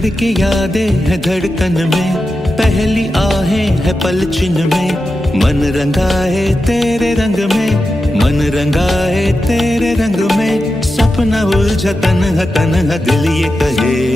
धड़के यादें है धड़कन में। पहली आहें है पलचिन में। मन रंगाए तेरे रंग में। मन रंगाए तेरे रंग में। सपना उलझा तन तन दिल ये कहे।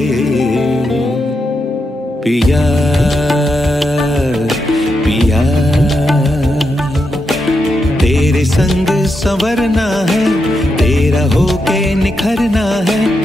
पिया पिया। तेरे संग संवरना है। तेरा होके निखरना है।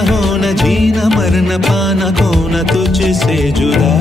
होना जीना मरना पाना खोना तुझसे जुदा।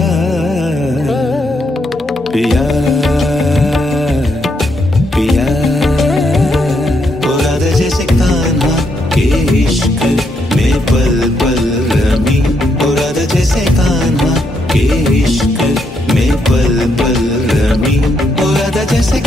पिया पिया। राधा जैसे इश्क में पल पल रमी। राधा जैसे कान्हा के में पल पल रमी। राधा जैसे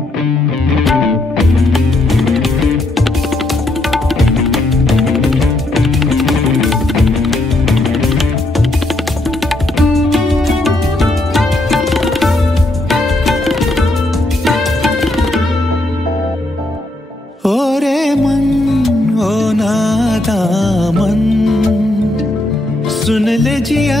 सुन ले जिया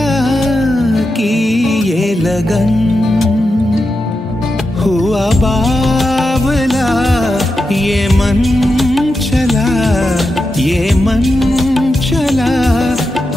की ये लगन। हुआ बावला, ये मन चला, ये मन चला।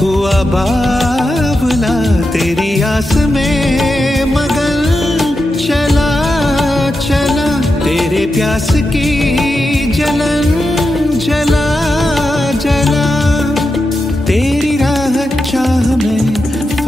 हुआ बावला, तेरी आस में मगन चला चला। तेरे प्यास की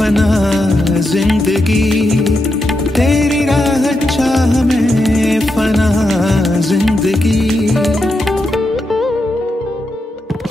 ज़िंदगी। तेरी राह चाह में फना ज़िंदगी।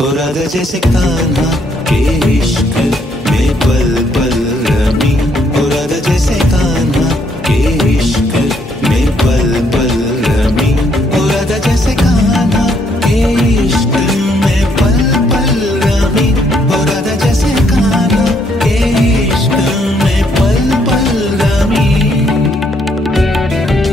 हो राधा जैसे कान्हा के इश्क में पल पल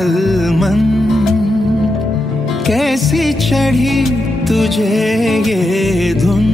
मन कैसी चढ़ी तुझे ये धुन?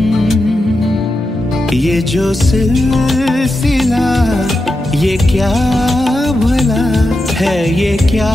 ये जो सिलसिला, ये क्या भला है, ये क्या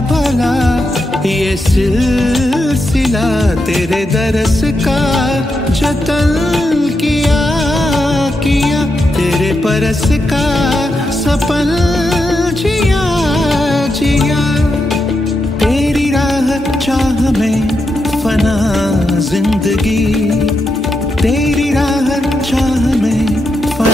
भला? ये सिलसिला तेरे दरस का जतन किया किया तेरे परस का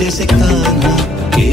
जैसे खाना के